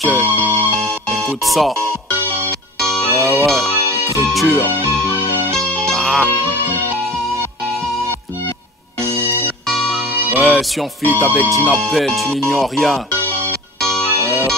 Ok, écoute ça. Ouais, ouais, écriture. Ah. Ouais, si on fit avec Tinapel, tu n'ignores rien. Ouais.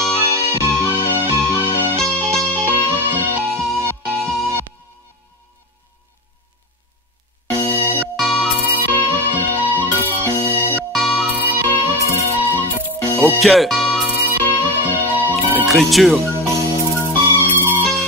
Ok. Écriture.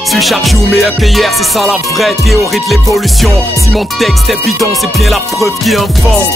Suis chaque jour meilleur que hier, c'est ça la vraie théorie de l'évolution. Si mon texte est bidon, c'est bien la preuve qui informe.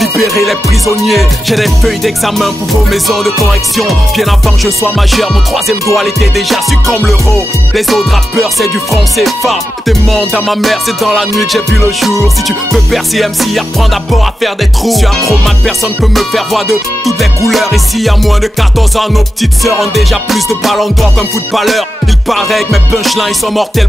Libérer les prisonniers, j'ai des feuilles d'examen pour vos maisons de correction. Bien avant que je sois majeur, mon troisième doigt l'était déjà su comme l'euro. Les autres rappeurs, c'est du français fab. Demande à ma mère, c'est dans la nuit que j'ai vu le jour. Si tu veux percer MC, apprends d'abord à faire des trous. Je suis un personne peut me faire voir de toutes les couleurs. Ici, à moins de 14 ans, nos petites sœurs ont déjà plus de ballons d'or qu'un footballeur. Il paraît que mes punchlines sont mortels,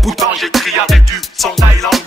pourtant j'écris avec du son thaïlandais.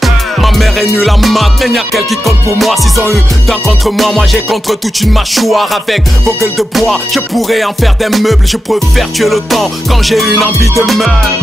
Mère est nulle à maths, mais y'a quelqu'un qui compte pour moi. S'ils ont eu d'un contre moi, moi j'ai contre toute une mâchoire. Avec vos gueules de bois, je pourrais en faire des meubles. Je préfère tuer le temps quand j'ai une envie de me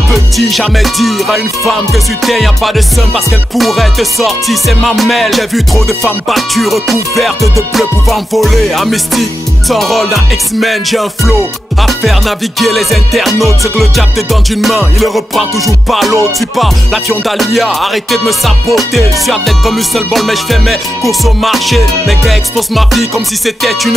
Petit, jamais dire à une femme que tu t'es, y'a pas de somme parce qu'elle pourrait te sortir. C'est ma mère. J'ai vu trop de femmes battues, recouvertes de bleu pouvant voler. À mystique, son rôle d'un X-Men, j'ai un flow à faire naviguer les internautes. Ce que le diable te donne d'une main, il le reprend toujours pas l'autre. Tu pas l'avion d'Alia, arrêtez de me saboter. Je suis athlète comme une seule mais je fais mes courses au marché. Les gars exposent ma vie comme si c'était une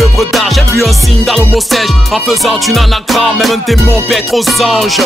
œuvre d'art. J'ai vu un signe dans l'homo en faisant une anagramme. Même un démon peut aux anges.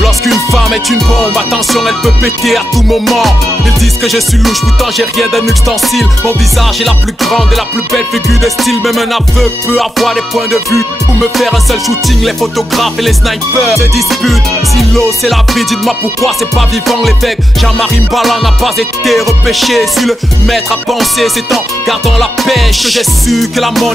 Lorsqu'une femme est une bombe, attention, elle peut péter à tout moment. Ils disent que je suis louche, pourtant j'ai rien d'un ustensile. Mon visage est la plus grande et la plus belle figure de style. Même un aveugle peut avoir des points de vue. Pour me faire un seul shooting, les photographes et les snipers se disputent. C'est la vie, dites-moi pourquoi c'est pas vivant l'évêque. Jean-Marie Mbala n'a pas été repêché. Si le maître a pensé, c'est en gardant la pêche que j'ai su que la mort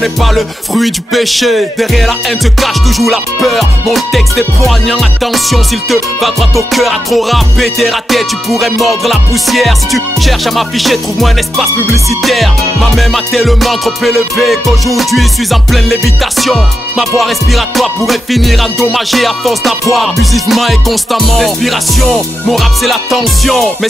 n'est pas le fruit du péché. Derrière la haine se cache toujours la peur. Mon texte est poignant, attention s'il te va droit au cœur. À trop rapper, t'es raté, tu pourrais mordre la poussière. Si tu cherches à m'afficher, trouve-moi un espace publicitaire. Ma main m'a tellement trop élevé qu'aujourd'hui je suis en pleine lévitation. Ma voix respiratoire pourrait finir endommagée à force d'avoir abusivement et constamment. Respiration, mon rap c'est la tension. Mais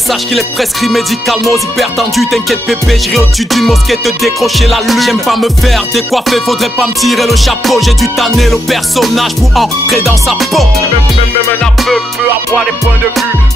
sache qu'il est prescrit médicalement hyper tendu. T'inquiète, bébé, j'irai au-dessus d'une mosquée te décrocher la lune. J'aime pas me faire décoiffer, faudrait pas me tirer le chapeau. J'ai dû tanner le personnage pour entrer dans sa peau. Même, même, même un aveugle peut avoir des points de vue.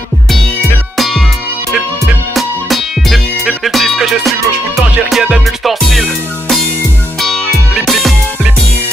Je suis louche, pourtant j'ai rien d'un ustensile.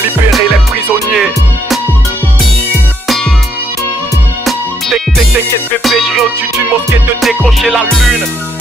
libérer les prisonniers. T'inquiète bébé, j'irai au-dessus d'une mosquée te décrocher la lune.